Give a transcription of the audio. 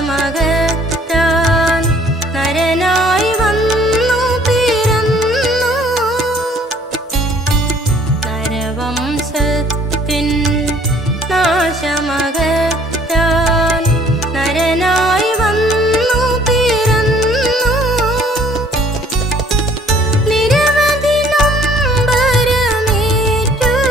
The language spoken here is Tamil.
மகள்